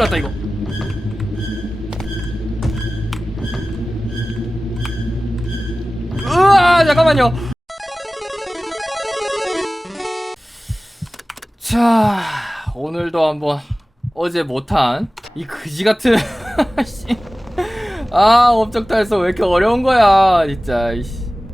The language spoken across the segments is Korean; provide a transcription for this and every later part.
났다 이거 으아 잠깐만요 자 오늘도 한번 어제 못한 이 그지 같은 씨. 아 업적달서 왜 이렇게 어려운 거야 진짜.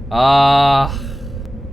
아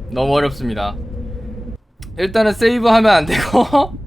너무 어렵습니다 일단은 세이브 하면 안 되고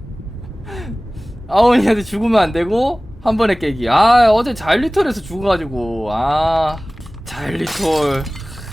아오니한테 죽으면 안 되고 한 번에 깨기 아 어제 자일리톨에서 죽어가지고 아 자일리톨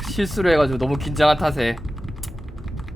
실수를 해가지고 너무 긴장한 탓에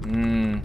음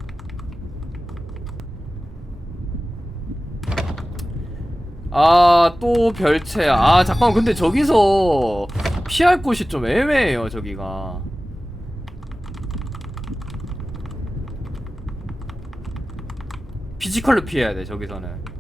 아, 또 별채야. 아, 잠깐만. 근데 저기서 피할 곳이 좀 애매해요, 저기가. 피지컬로 피해야 돼, 저기서는.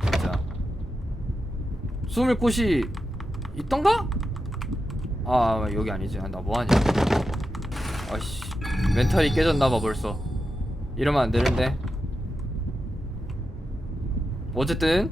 숨을 곳이 있던가? 아, 여기 아니지. 아, 나 뭐하냐. 아씨. 멘탈이 깨졌나봐, 벌써. 이러면 안 되는데. 어쨌든,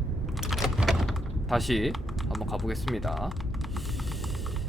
다시 한번 가보겠습니다.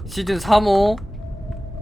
시즌 3호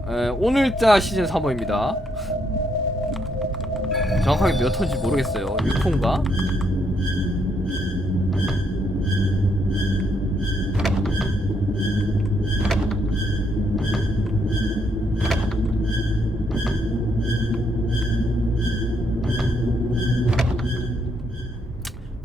에, 오늘자 시즌 3호입니다. 정확하게 몇 호인지 모르겠어요. 6호인가?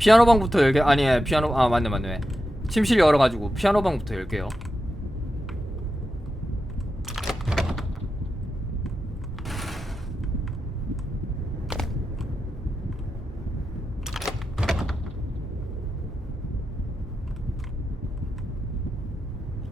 피아노 방부터 열게 아니 피아노 아 맞네 맞네 침실 열어가지고 피아노 방부터 열게요.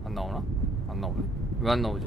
안 나오나? 안 나오네. 왜 안 나오지?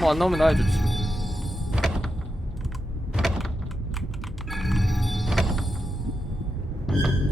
뭐 안 나오면 나야 좋지.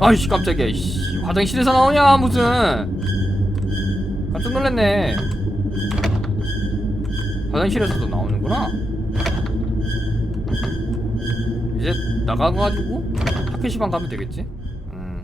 아이씨 깜짝이야. 이씨 화장실에서 나오냐 무슨. 깜짝 놀랐네. 화장실에서도 나오는구나. 이제 나가가지고 타케시방 가면 되겠지? 음.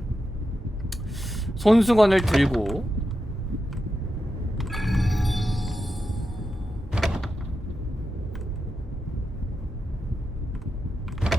손수건을 들고.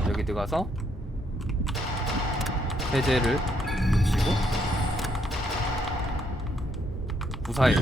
여기 들어가서 해제를 붙이고 부사일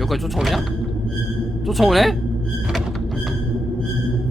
여기까지 쫓아오냐? 쫓아오네?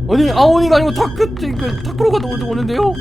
아니 아오니가 아니고 타크 그 타크로가 오- 오는데요?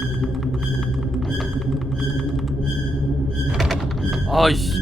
아이씨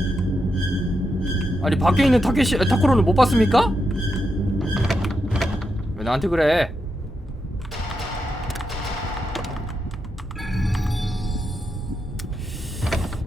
아니 밖에 있는 타케시 아, 타쿠로를 못 봤습니까? 왜 나한테 그래?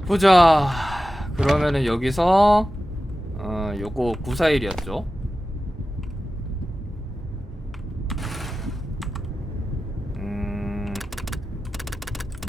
보자. 그러면은 여기서 어 요거 941이었죠. 음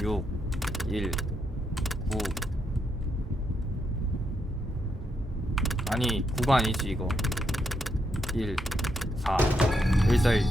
6, 1, 9 아니 9가 아니지 이거 1 4 1 4 1 6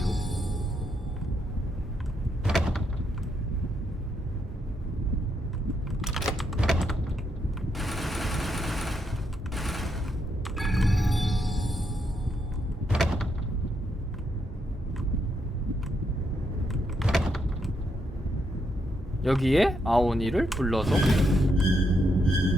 여기에 아오니를 불러서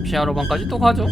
피아노 방까지 또 가죠.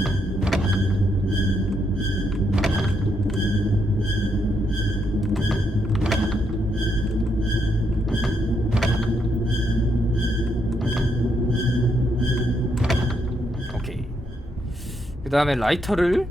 다음에 라이터를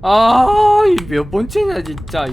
아, 이 몇 번째냐 진짜.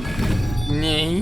네.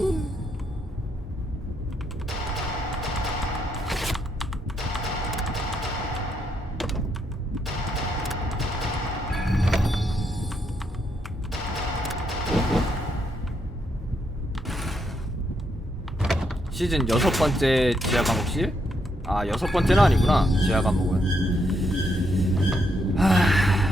시즌 여섯 번째 지하 감옥실? 아 여섯 번째는 아니구나. 지하 감옥은.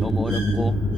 너무 어렵고.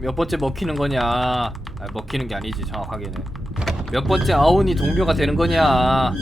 몇 번째 먹히는 거냐? 아, 먹히는 게 아니지 정확하게는. 몇 번째 아운이 동료가 되는 거냐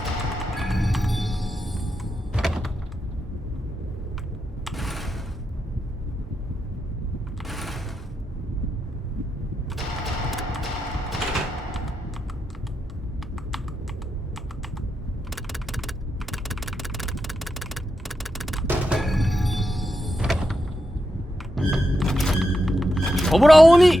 더블아오니.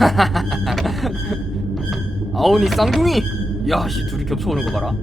아오니 쌍둥이. 야씨 둘이 겹쳐오는 거 봐라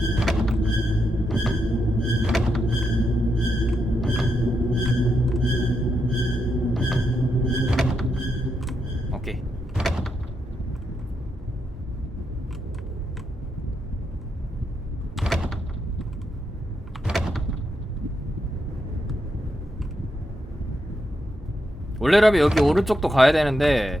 원래라면 여기 오른쪽도 가야 되는데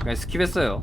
그냥 스킵했어요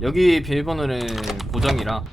여기 비밀번호는 고정이라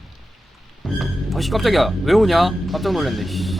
아씨 깜짝이야 왜 오냐 깜짝 놀랐네 씨.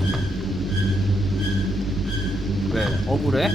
왜 억울해?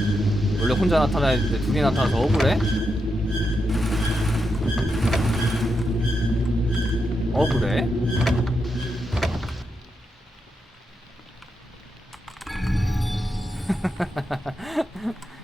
원래 혼자 나타나야 되는데 둘이 나타나서 억울해? 억울해?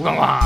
우강왕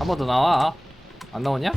한 번 더 나와 안 나오냐?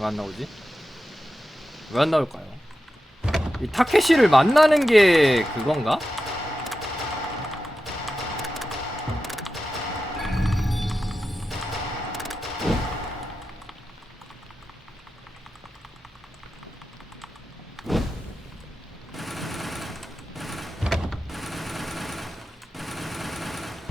왜 안 나오지? 왜 안 나올까요? 이 타케시를 만나는 게 그건가?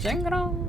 쨍그랑.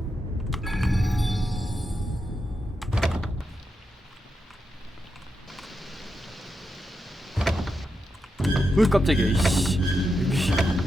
으 깜짝이야 이씨.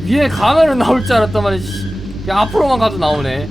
위- 위에 가면은 나올 줄 알았단 말이야 앞으로만 가도 나오네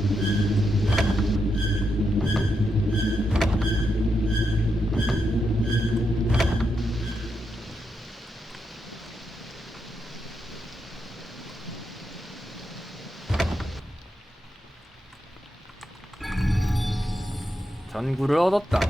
전구를 얻었다.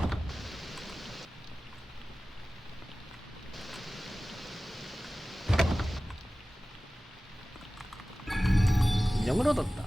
인형을 얻었다.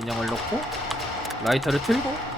인형을 넣고 라이터를 틀고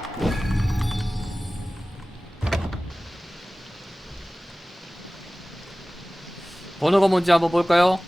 번호가 뭔지 한번 볼까요?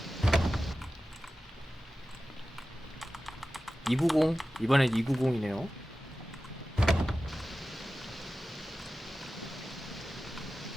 290 이번엔 290이네요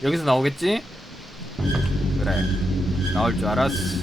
여기서 나오겠지? 그래 나올 줄 알았어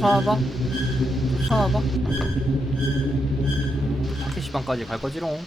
쫓아와봐. 쫓아와봐. 타케시방까지 갈 거지롱.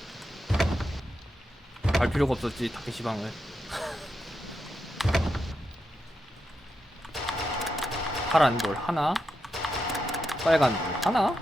갈 필요가 없었지 타케시방을. 파란 돌 하나. 빨간 돌 하나.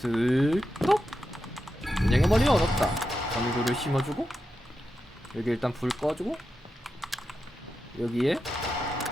슬떡. 인형의 머리 얻었다. 전구를 심어주고 여기 일단 불 꺼주고 여기에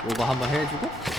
요거 한번 해주고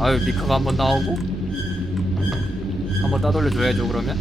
아유 미카가 한번 나오고? 한번 따돌려 줘야죠 그러면?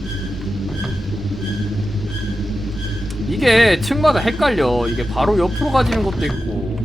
이게 층마다 헷갈려. 이게 바로 옆으로 가지는 것도 있고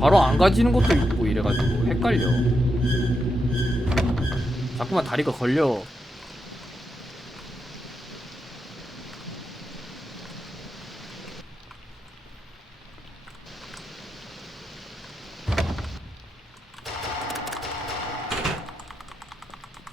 바로 안 가지는 것도 있고 이래가지고 헷갈려. 자꾸만 다리가 걸려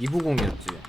이부공이었지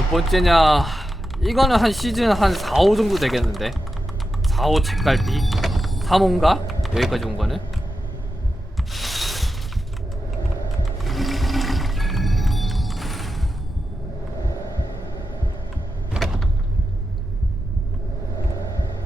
몇 번째냐. 이거는 한 시즌 한 4, 5 정도 되겠는데. 4, 5 책갈피? 3호인가? 여기까지 온 거는?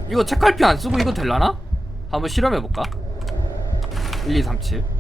이거 책갈피 안 쓰고 이거 될라나? 한번 실험해볼까? 1, 2, 3, 7.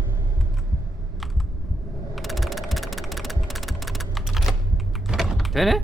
되네?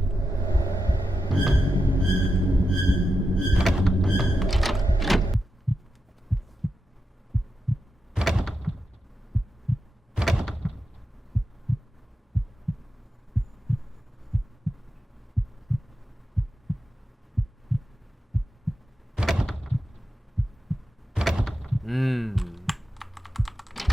음.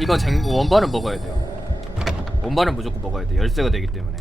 이거 쟁 원반은 먹어야 돼요. 원반은 무조건 먹어야 돼. 열쇠가 되기 때문에.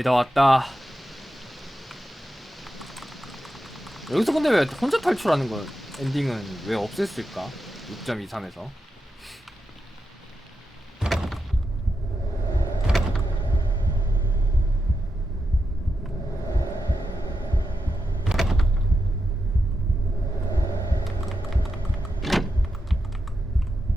거의 다 왔다. 여기서 근데 왜 혼자 탈출하는 건 엔딩은 왜 없앴을까? 6.23에서.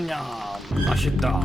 냠냠냠 맛있다.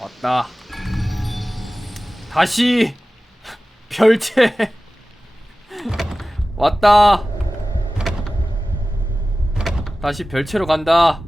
왔다. 다시 별채 왔다. 다시 별채로 간다.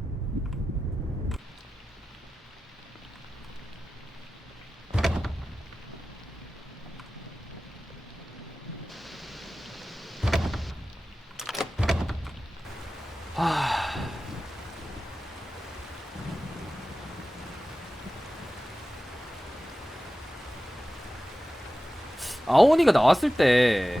아오니가 나왔을 때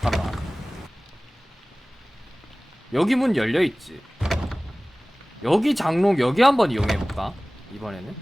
잠깐만 여기 문 열려 있지. 여기 장롱 여기 한번 이용해 볼까? 이번에는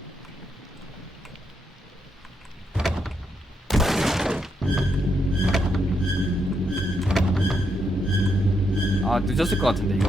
아 늦었을 것 같은데 이거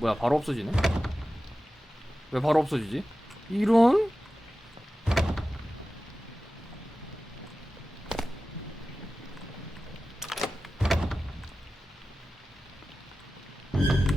뭐야 바로 없어지네? 왜 바로 없어지지? 이런?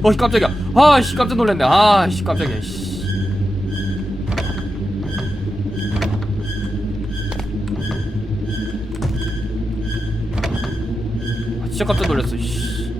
어이 깜짝이야. 아씨 깜짝 놀랐네. 아씨 깜짝이야 씨. 아, 진짜 깜짝 놀랐어 씨.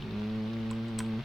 음...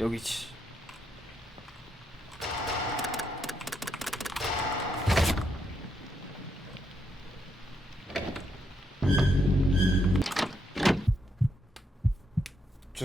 여기지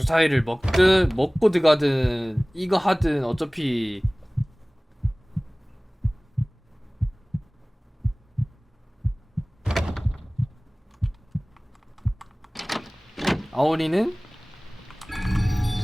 주사위를 먹든 먹고 들어가든 이거 하든 어차피 아오리는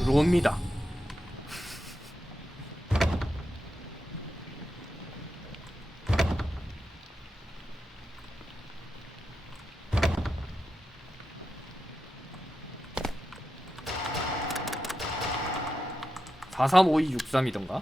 들어옵니다. (435263) 이던가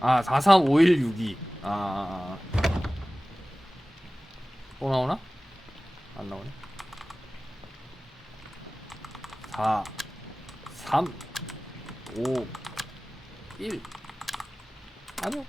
아 (435162) 아, 아, 아. 또 나오나? 안 나오네. 4, 3, 5, 1. 아니요.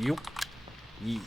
6, 2.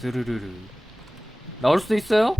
스르르르. 나올 수도 있어요?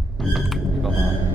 이거 봐.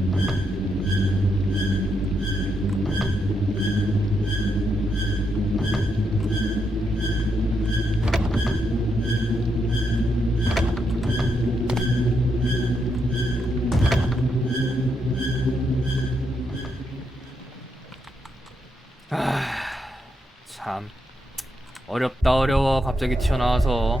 어려워. 갑자기 튀어나와서.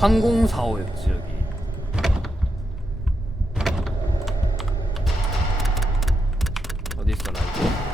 (3045였지) 여기 어디 있어 라이브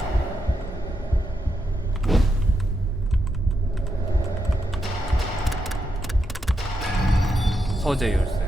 서재 열쇠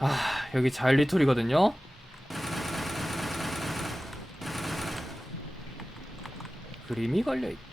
아 여기 자일리톨이거든요. 그림이 걸려있다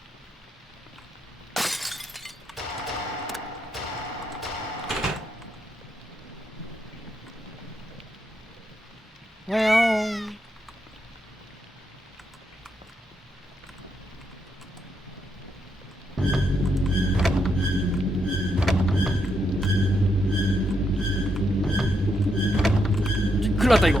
났다 이거.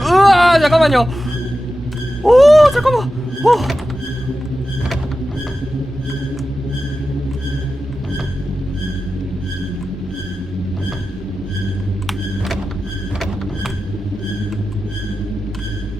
으아 잠깐만요. 오 잠깐만. 오.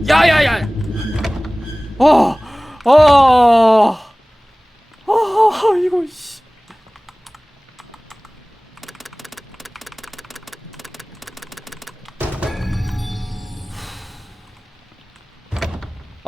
야야야. 어, 어, 어,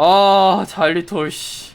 아, 잘리톨, 씨.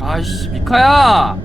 아이씨 미카야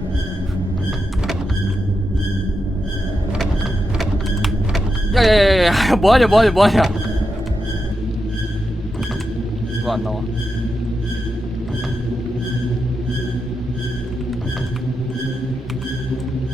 야야야야 뭐하냐 뭐하냐 뭐하냐 왜 안 나와.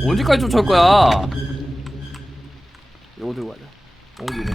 언제까지 쫓아올 거야? 이거 들고 가자. 옮기네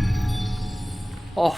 어후.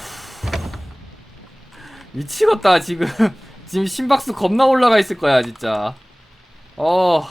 미치겠다 지금. 지금 심박수 겁나 올라가 있을 거야 진짜. 어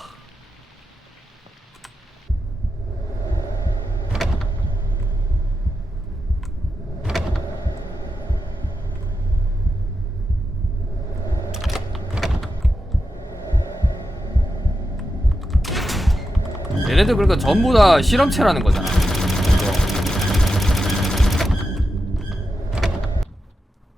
얘네들 그러니까 전부 다 실험체라는 거잖아.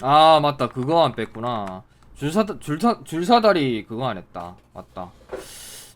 아 맞다. 그거 안 뺐구나. 줄사 줄사 줄사다리 그거 안 했다. 맞다.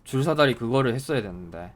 줄사다리 그거를 했어야 됐는데.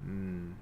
음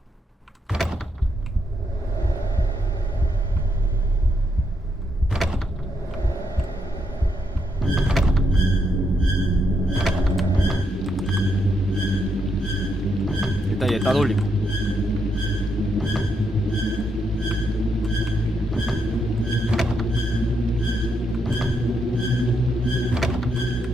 일단 얘 따돌리고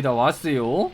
거의 다 왔어요.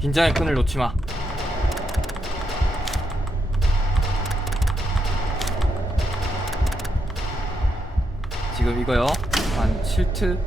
긴장의 끈을 놓지 마. 지금 이거요. 한 7트,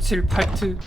7, 8트.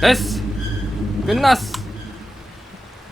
됐어. 끝났어.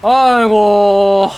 아이고.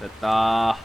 됐다.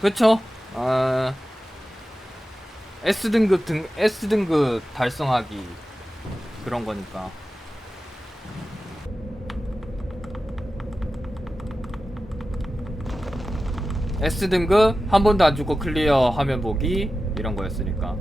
그쵸? 아 S등급 등 S등급 달성하기 그런 거니까 S등급 한 번도 안 죽고 클리어 화면 보기 이런 거였으니까.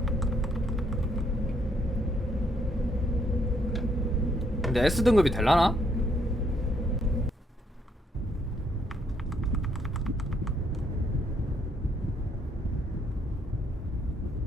근데 S등급이 될라나?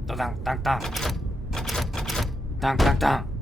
따당 땅땅. 땅땅땅.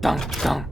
땅땅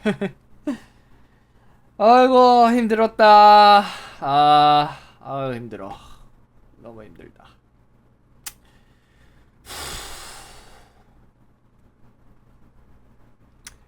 아이고 힘들었다. 아, 아유 힘들어. 너무 힘들다.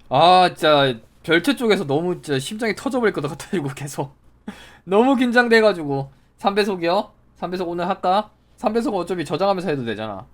아, 진짜 별채 쪽에서 너무 진짜 심장이 터져버릴 것 같아가지고 계속 너무 긴장돼가지고 3배속이요? 3배속 오늘 할까? 3배속 어차피 저장하면서 해도 되잖아.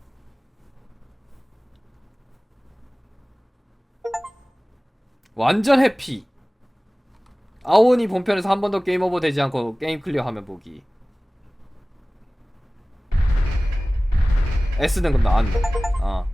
완전 해피. 아오니 본편에서 한 번도 게임 오버 되지 않고 게임 클리어 하면 보기. S 등급 나왔네. 어.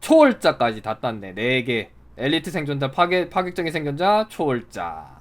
초월자까지 다 땄네 4개 엘리트 생존자 파괴, 파격적인 생존자 초월자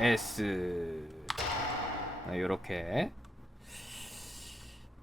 S 아, 요렇게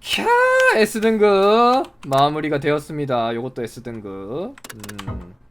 캬 S등급 마무리가 되었습니다 요것도 S등급 음.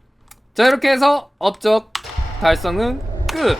자 이렇게 해서 업적 달성은 끝